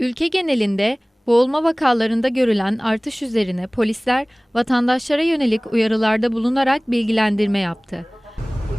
Ülke genelinde boğulma vakalarında görülen artış üzerine polisler vatandaşlara yönelik uyarılarda bulunarak bilgilendirme yaptı.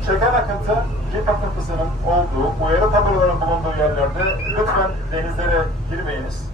Çeken akıntı, jip akıntısının olduğu, uyarı tabelaların bulunduğu yerlerde lütfen denizlere girmeyiniz.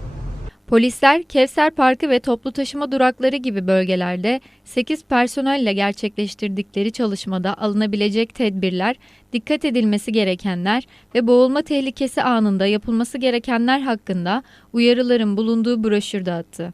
Polisler Kevser Parkı ve toplu taşıma durakları gibi bölgelerde 8 personelle gerçekleştirdikleri çalışmada alınabilecek tedbirler, dikkat edilmesi gerekenler ve boğulma tehlikesi anında yapılması gerekenler hakkında uyarıların bulunduğu broşür dağıttı.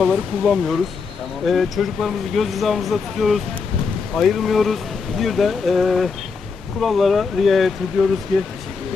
Arabaları kullanmıyoruz. Ee, çocuklarımızı göz hizamızda tutuyoruz. Ayırmıyoruz. Bir de e, kurallara riayet ediyoruz ki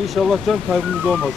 inşallah can kaybımız olmaz.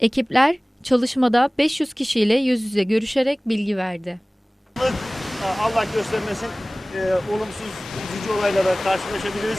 Ekipler çalışmada 500 kişiyle yüz yüze görüşerek bilgi verdi. Allah göstermesin e, olumsuz üzücü olaylara karşılaşabiliriz.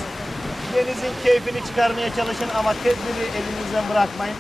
Denizin keyfini çıkarmaya çalışın ama tedbiri elinizden bırakmayın.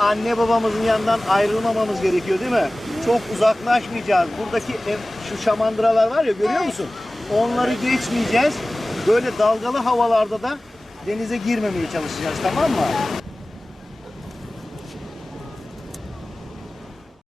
Anne babamızın yanından ayrılmamamız gerekiyor değil mi? Çok uzaklaşmayacağız. Buradaki ev, şu şamandıralar var ya görüyor musun? Onları geçmeyeceğiz. Böyle dalgalı havalarda da denize girmemeye çalışacağız tamam mı?